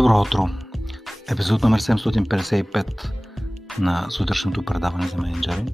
Добро утро! Епизод номер 755 на сутрешното предаване за менеджери.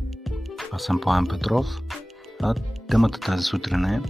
Аз съм Пламен Петров, а темата тази сутрин е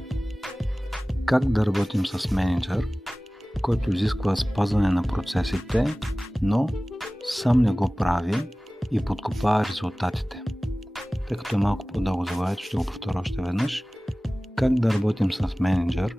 как да работим с менеджер, който изисква спазване на процесите, но сам не го прави и подкопава резултатите. Тъй като е малко по-дълго заглавието, ще го повторя още веднъж. Как да работим с менеджер,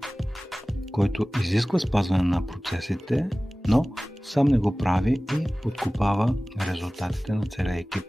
който изисква спазване на процесите, но сам не го прави и подкопава резултатите на целия екип.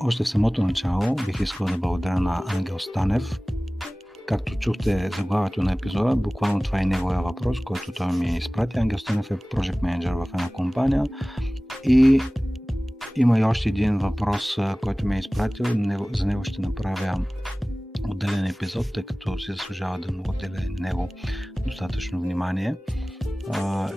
Още в самото начало бих искал да благодаря на Ангел Станев. Както чухте заглавието на епизода, буквално това е неговия въпрос, който той ми изпрати. Ангел Станев е Project Manager в една компания и има и още един въпрос, който ми е изпратил. За него ще направя отделен епизод, тъй като си заслужава да му отделя него достатъчно внимание.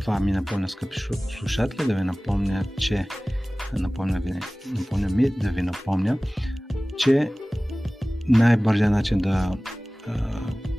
Това ми напомня, скъпи слушатели, да ви напомня, че напомня, ви, напомня ми да ви напомня, че най-бързият начин да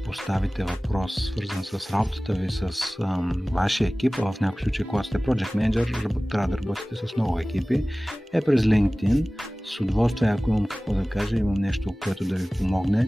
поставите въпрос, свързан с работата ви с ам, вашия екип, а в някои случаи, когато сте Project Manager, трябва да работите с много екипи, е през LinkedIn. С удоволствие, ако имам какво да кажа, имам нещо, което да ви помогне,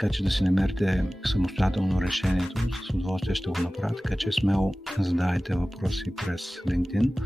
така че да си намерите самостоятелно решението. С удоволствие ще го направя, така че смело задавайте въпроси през LinkedIn.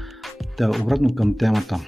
Та, обратно към темата.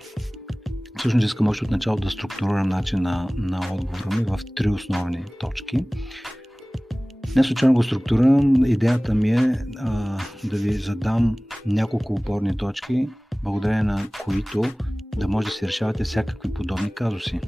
Всъщност искам още от начало да структурирам начин на, на отговора ми в три основни точки. Не случайно го структурирам. Идеята ми е а, да ви задам няколко опорни точки, благодарение на които да може да си решавате всякакви подобни казуси.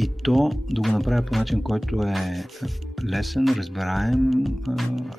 И то да го направя по начин, който е лесен, разбираем,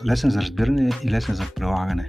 лесен за разбиране и лесен за прилагане.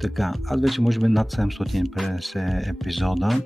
Така, аз вече може би над 750 епизода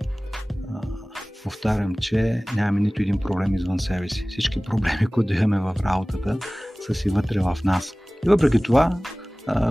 повтарям, че нямаме нито един проблем извън себе си. Всички проблеми, които имаме в работата, са си вътре в нас. И въпреки това,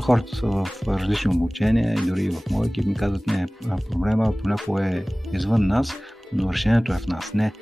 хората са в различни обучения и дори и в моя екип ми казват, не, проблема понякога е извън нас, но решението е в нас. Не,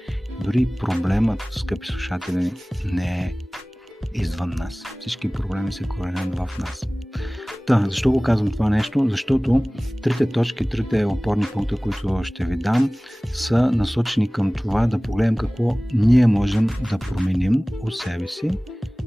дори проблемът, скъпи слушатели, не е извън нас. Всички проблеми се коренят в нас. Да, защо го казвам това нещо? Защото трите точки, трите опорни пункта, които ще ви дам, са насочени към това да погледнем какво ние можем да променим от себе си,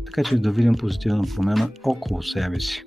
така че да видим позитивна промена около себе си.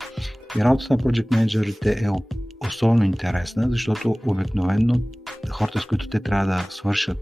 И работата на Project менеджерите е особено интересна, защото обикновено хората, с които те трябва да свършат,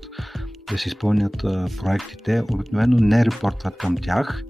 да си изпълнят проектите, обикновено не репортват към тях,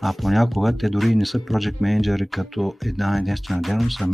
а понякога те дори не са project менеджери като една единствена дейност, а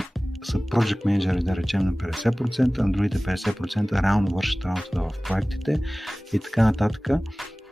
са project менеджери, да речем, на 50%, а на другите 50% реално вършат работата в проектите и така нататък.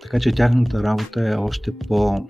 Така че тяхната работа е още по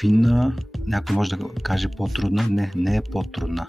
финна, някой може да каже по-трудна, не, не е по-трудна.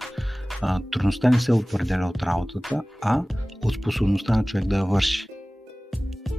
А, трудността не се определя от работата, а от способността на човек да я върши.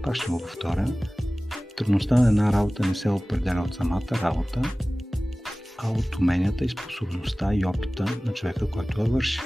Пак ще го повторя. Трудността на една работа не се определя от самата работа, а от уменията и способността и опита на човека, който я върши.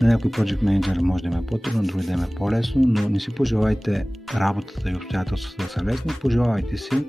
На някой project manager може да им е по-трудно, други да им е по-лесно, но не си пожелайте работата и обстоятелствата да са лесни, пожелайте си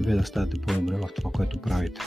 вие да ставате по-добре в това, което правите.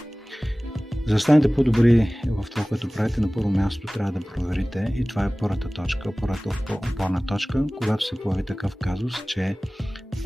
За да станете по-добри в това, което правите, на първо място трябва да проверите и това е първата точка, първата опорна точка, когато се появи такъв казус, че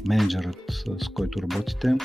менеджерът, с който работите,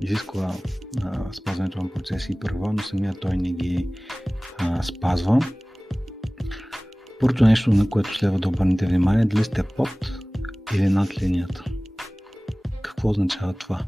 изисква а, спазването на процеси и права, но самия той не ги а, спазва. Първото нещо, на което следва да обърнете внимание, дали сте под или над линията. Какво означава това?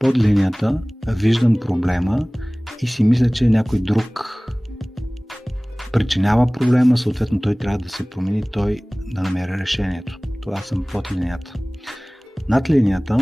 Под линията виждам проблема и си мисля, че някой друг причинява проблема, съответно той трябва да се промени, той да намери решението. Това съм под линията. Над линията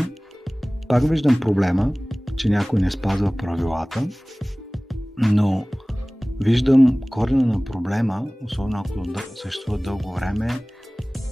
пак виждам проблема, че някой не спазва правилата, но виждам корена на проблема, особено ако съществува дълго време,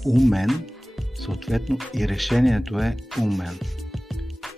умен, съответно и решението е умен.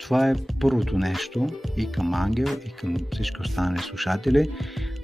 Това е първото нещо и към Ангел, и към всички останали слушатели.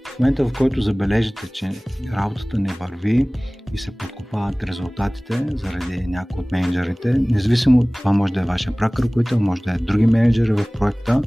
В момента, в който забележите, че работата не върви и се подкопават резултатите заради някои от менеджерите, независимо това може да е вашия прак може да е други менеджери в проекта,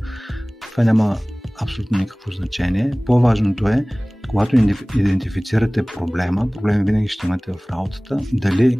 това няма абсолютно никакво значение. По-важното е, когато идентифицирате проблема, проблеми винаги ще имате в работата, дали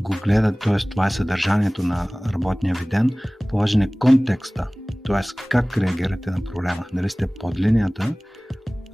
го гледат, т.е. това е съдържанието на работния ви ден, поважен е контекста, т.е. как реагирате на проблема. Дали сте под линията,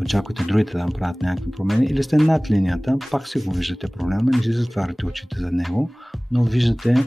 очаквате другите да направят някакви промени, или сте над линията, пак си го виждате проблема, не си затваряте очите за него, но виждате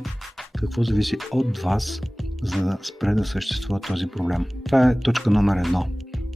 какво зависи от вас, за да спре да съществува този проблем. Това е точка номер едно.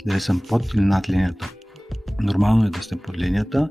Дали съм под или над линията. Нормално е да сте под линията,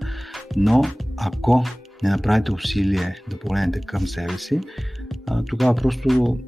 но ако не направите усилие да погледнете към себе си, тогава просто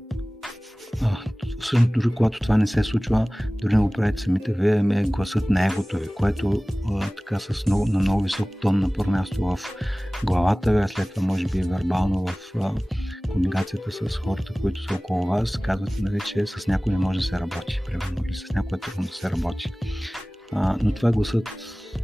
всъщност дори когато това не се случва, дори не го правите самите вие, е гласът на егото ви, което а, така с много, на много висок тон на първо място в главата ви, а след това може би вербално в а, комуникацията с хората, които са около вас, казвате, нали, че с някой не може да се работи, примерно, или с някой е трудно да се работи. А, но това е гласът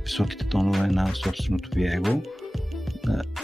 високите тонове на собственото ви его.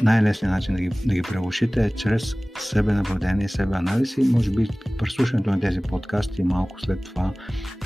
Най-лесният начин да ги, да ги прелушите е чрез себе наблюдение и себе анализ и може би преслушването на тези подкасти и малко след това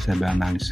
себе анализ.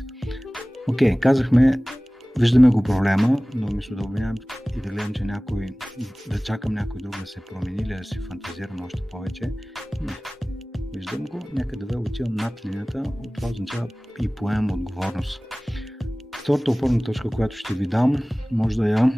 Окей, okay, казахме, виждаме го проблема, но мисля да обвинявам и да гледам, че някой, да чакам някой друг да се промени или да си фантазирам още повече. Не. Виждам го, нека да отивам над линията, това означава и поемам отговорност. Втората опорна точка, която ще ви дам, може да я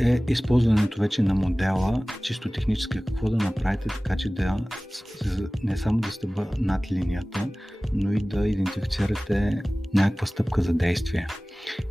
е използването вече на модела, чисто технически, какво да направите така, че да не само да сте над линията, но и да идентифицирате някаква стъпка за действие.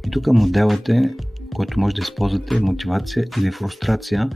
И тук моделът е, който може да използвате, е мотивация или фрустрация,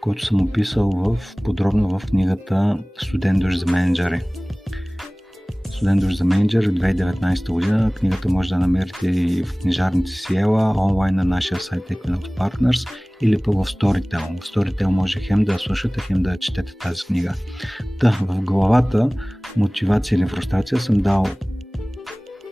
който съм описал в, подробно в книгата Студент дъжд за менеджери. Студент дъжд за менеджер 2019 година. Книгата може да намерите и в книжарните си Ела, онлайн на нашия сайт Equinox Partners или пък в Storytel. В Storytel може хем да слушате, хем да четете тази книга. Та, в главата мотивация или фрустрация съм дал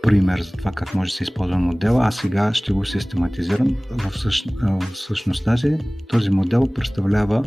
пример за това как може да се използва модела, а сега ще го систематизирам. В, същ, в същността си този модел представлява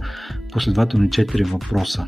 последователни 4 въпроса,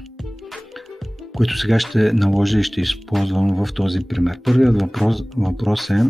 които сега ще наложа и ще използвам в този пример. Първият въпрос, въпрос е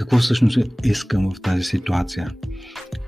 какво всъщност искам в тази ситуация.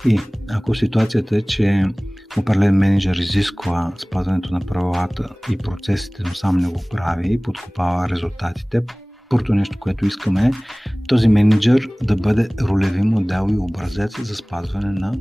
И ако ситуацията е, че определен менеджер изисква спазването на правилата и процесите, но сам не го прави и подкопава резултатите, първото нещо, което искаме е този менеджер да бъде ролеви модел и образец за спазване на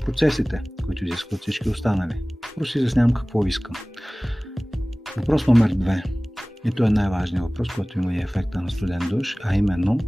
процесите, които изискват всички останали. Просто изяснявам какво искам. Въпрос номер две. И то е най-важният въпрос, който има и ефекта на студент душ, а именно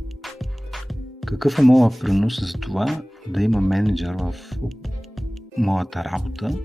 какъв е моят принос за това да има менеджер в моята работа,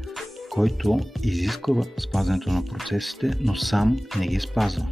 който изисква спазването на процесите, но сам не ги спазва.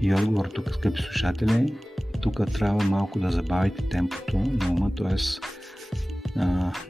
И отговор тук, скъпи слушатели, тук трябва малко да забавите темпото на ума, т.е.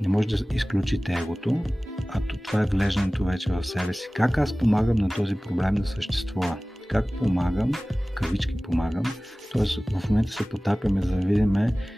не може да изключите егото, а това е влеждането вече в себе си. Как аз помагам на този проблем да съществува? Как помагам, кавички помагам, т.е. в момента се потапяме за да видим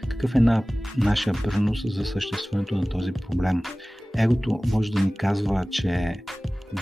какъв е на нашия принос за съществуването на този проблем. Егото може да ни казва, че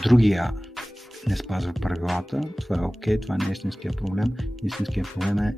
другия не спазва правилата, това е окей, okay, това не е истинския проблем. Истинският проблем е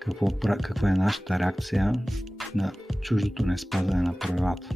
какво, каква е нашата реакция на чуждото не спазване на правилата.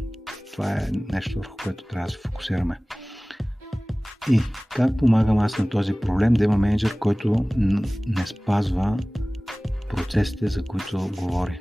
Това е нещо, върху което трябва да се фокусираме. И как помагам аз на този проблем да има менеджер, който не спазва процесите, за които говори.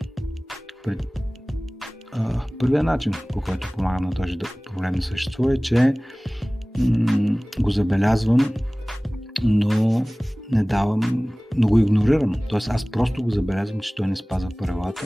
Първият начин, по който помагам на този проблем да съществува е, че го забелязвам, но не давам, но го игнорирам. Тоест аз просто го забелязвам, че той не спазва правилата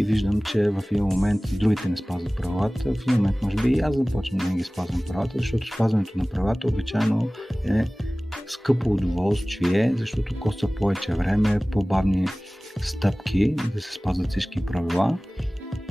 и виждам, че в един момент другите не спазват правилата, в един момент може би и аз започвам да не ги спазвам правилата, защото спазването на правилата обичайно е скъпо удоволствие, защото коства повече време, по-бавни стъпки да се спазват всички правила.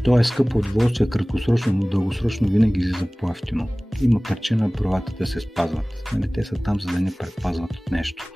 То е скъпо удоволствие краткосрочно, но дългосрочно винаги излиза по-ефтино. Има причина правилата да се спазват. Нали, те са там, за да ни предпазват от нещо.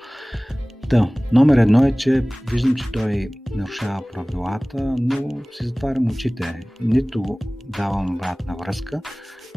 Та, номер едно е, че виждам, че той нарушава правилата, но си затварям очите. Нито давам обратна връзка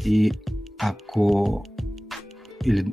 и ако или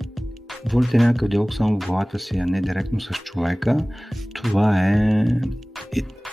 водите някакъв диалог само в главата си, а не директно с човека, това е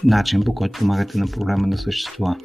начин по който помагате на проблема да съществува.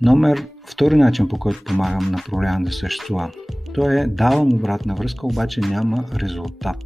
Номер, втори начин по който помагам на проблема да съществува. То е давам обратна връзка, обаче няма резултат.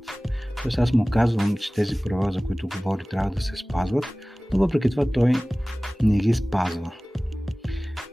Тоест аз му казвам, че тези правила, за които говори, трябва да се спазват, но въпреки това той не ги спазва.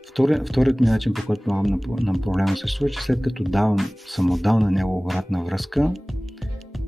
Вторият, вторият ми начин, по който помагам на, на проблема се случва, че след като давам, съм отдал на него обратна връзка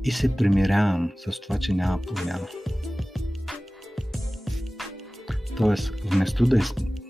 и се примирявам с това, че няма промяна. Тоест, вместо да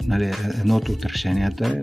нали, едното от решенията е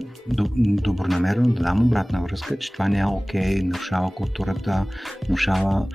добронамерено да дам обратна връзка, че това не е окей, нарушава културата, нарушава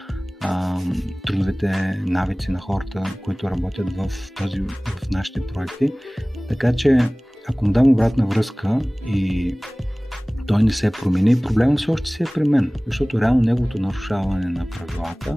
а, трудовите навици на хората, които работят в, този, в нашите проекти. Така че, ако му дам обратна връзка и той не се промени, проблемът все още си е при мен, защото реално неговото нарушаване на правилата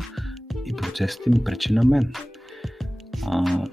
и процесите ми пречи на мен. А,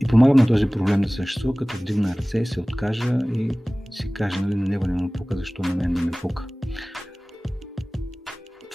и помагам на този проблем да съществува, като вдигна ръце и се откажа и си кажа, нали, на него не му пука, защо на мен не ми пука.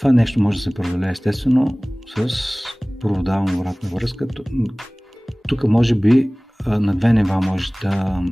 Това нещо може да се преодолее естествено с проводавам обратна връзка. Тук може би на две нива може да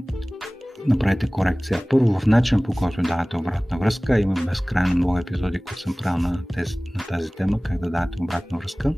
направите корекция. Първо в начин по който давате обратна връзка. Има безкрайно много епизоди, които съм правил на, тези, на тази тема, как да давате обратна връзка.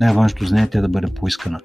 Най-важното знание е да бъде поискана.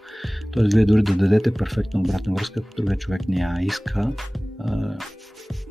Тоест, вие дори да дадете перфектна обратна връзка, ако другия човек не я иска,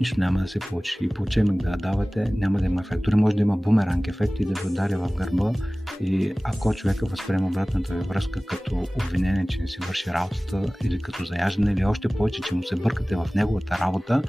нищо няма да се получи. И по учебник да давате, няма да има ефект. Дори може да има бумеранг ефект и да ви ударя в гърба и ако човека възприема обратната ви връзка като обвинение, че не си върши работата или като заяждане или още повече, че му се бъркате в неговата работа,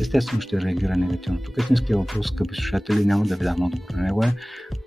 естествено ще реагира негативно. Тук истинския въпрос, скъпи слушатели, няма да ви дам отговор на него е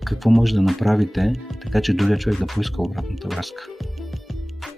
какво може да направите така, че другия човек да поиска обратната връзка,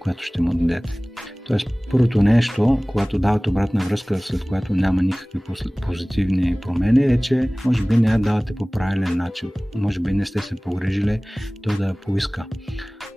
която ще му дадете. Тоест, първото нещо, когато давате обратна връзка, след която няма никакви позитивни промени, е, че може би не я давате по правилен начин. Може би не сте се погрежили то да поиска.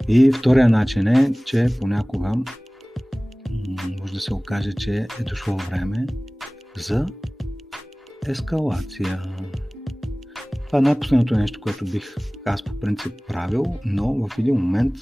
И втория начин е, че понякога може да се окаже, че е дошло време за ескалация. Това е най-последното нещо, което бих аз по принцип правил, но в един момент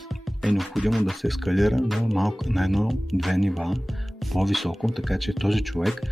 е необходимо да се ескалира на, малко, на едно-две нива по-високо, така че този човек,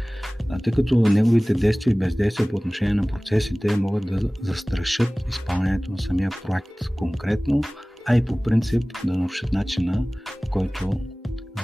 тъй като неговите действия и бездействия по отношение на процесите могат да застрашат изпълнението на самия проект конкретно, а и по принцип да нарушат начина, по който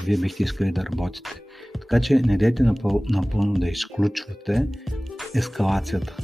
вие бихте искали да работите. Така че не дайте напъл, напълно да изключвате ескалацията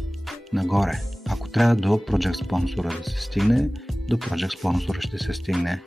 нагоре. Ако трябва до Project спонсора да се стигне, до Project спонсора ще се стигне.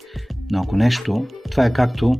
Но ако нещо, това е както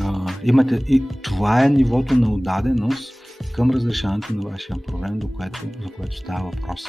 а, имате, и това е нивото на отдаденост към разрешаването на вашия проблем, до което, за което става въпрос.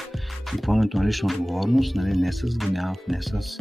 И поемането на лична отговорност, нали, не с гняв, не с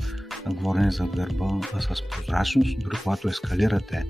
говорене за гърба, а с прозрачност, дори когато ескалирате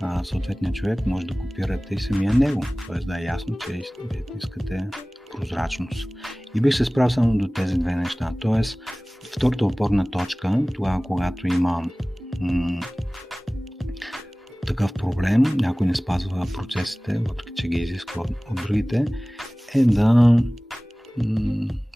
а, съответния човек, може да копирате и самия него. Тоест да е ясно, че искате прозрачност. И бих се справил само до тези две неща. Тоест, втората опорна точка, тогава когато има м- такъв проблем, някой не спазва процесите, въпреки че ги изисква от другите, е да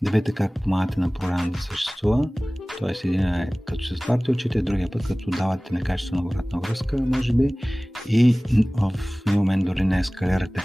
да видите как помагате на проблема да съществува. Тоест, един е като се затваряте очите, другия път като давате некачествена обратна връзка, може би, и в един момент дори не ескалирате.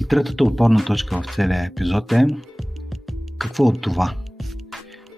И третата опорна точка в целия епизод е какво от това?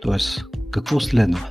Тоест, какво следва?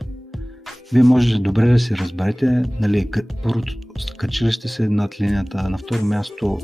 Вие можете добре да си разберете, нали, първото, качили сте се над линията, на второ място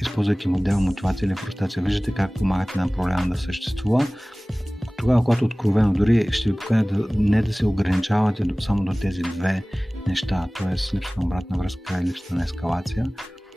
използвайки модел мотивация или фрустрация, виждате как помагате на проблема да съществува. Тогава, когато откровено, дори ще ви поканя да, не да се ограничавате само до тези две неща, т.е. липса на обратна връзка и липса на ескалация,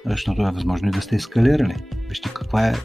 защото е възможно и да сте ескалирали. Вижте каква е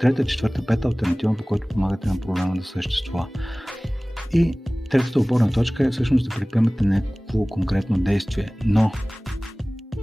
трета, четвърта, пета альтернатива, по който помагате на проблема да съществува. И третата опорна точка е всъщност да предприемате някакво конкретно действие, но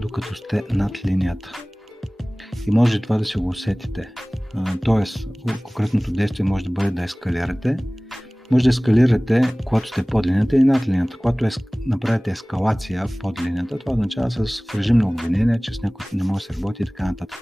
докато сте над линията. И може това да се го усетите. Тоест, конкретното действие може да бъде да ескалирате. Може да ескалирате, когато сте под линията и над линията. Когато е, направите ескалация под линията, това означава с режим на обвинение, че с някой не може да се работи и така нататък.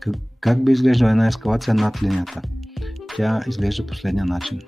Как, как би изглеждала една ескалация над линията? Тя изглежда последния начин.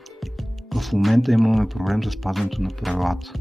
в момента имаме проблем с спазването на правилата.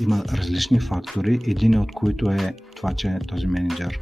Има различни фактори, един от които е това, че този менеджер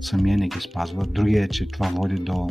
самия не ги спазва, другия е, че това води до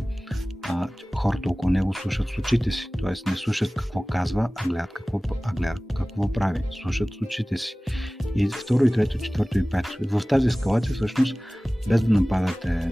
а, хората около него слушат с очите си, т.е. не слушат какво казва, а гледат какво, а гледат какво прави, слушат с очите си. И второ, и трето, четвърто и пето. В тази ескалация всъщност, без да нападате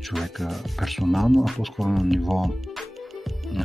човека персонално, а по-скоро на ниво а,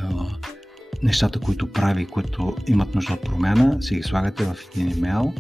нещата, които прави, които имат нужда от промяна, си ги слагате в един имейл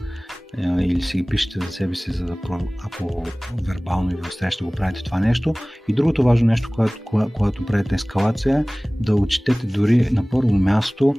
или си ги пишете за себе си, за да, ако вербално или в среща го правите това нещо. И другото важно нещо, когато, когато правите ескалация, да отчетете дори на първо място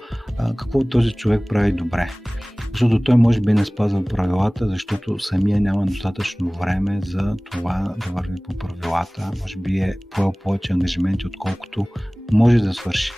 какво този човек прави добре. Защото той може би не спазва правилата, защото самия няма достатъчно време за това да върви по правилата. Може би е поел повече ангажименти, отколкото може да свърши.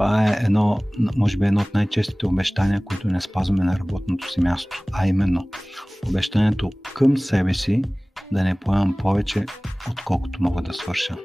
Това е едно, може би едно от най-честите обещания, които не спазваме на работното си място, а именно обещанието към себе си да не поемам повече, отколкото мога да свърша.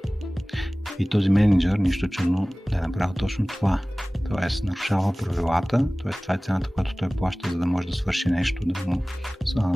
И този менеджер, нищо чудно, да е направил точно това. Тоест, нарушава правилата, т.е. това е цената, която той плаща, за да може да свърши нещо, да му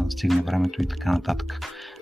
стигне времето и така нататък.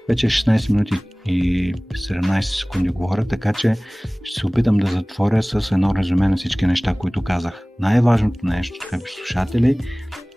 Вече 16 минути и 17 секунди говоря, така че ще се опитам да затворя с едно резюме на всички неща, които казах. Най-важното нещо, скъпи слушатели,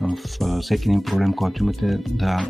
в всеки един проблем, който имате, да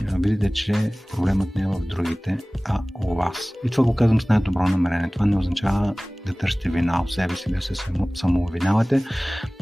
видите, че проблемът не е в другите, а у вас. И това го казвам с най-добро намерение. Това не означава да търсите вина в себе си, да се самообвинявате.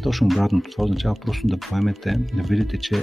Точно обратното. Това означава просто да поемете, да видите, че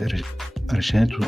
решението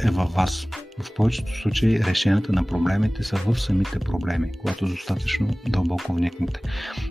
е във вас. В повечето случаи решенията на проблемите са в самите проблеми, когато достатъчно дълбоко вникнете.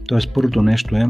Тоест, първото нещо е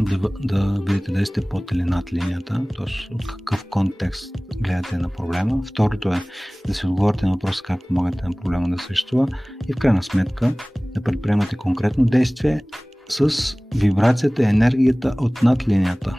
да, да видите дали сте под или над линията, т.е. от какъв контекст гледате на проблема. Второто е да си отговорите на въпроса как помагате на проблема да съществува и в крайна сметка да предприемате конкретно действие с вибрацията и енергията от над линията.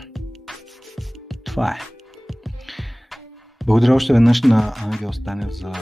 Това е. Благодаря още веднъж на Ангел Станев за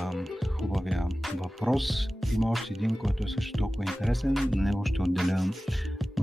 хубавия въпрос. Има още един, който е също толкова интересен. На него ще отделя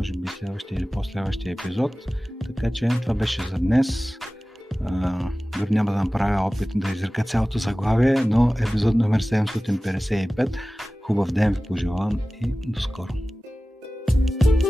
може би следващия или последващия епизод. Така че това беше за днес. Дори няма да направя опит да изрека цялото заглавие, но епизод номер 755. Хубав ден ви пожелавам и до скоро. thank you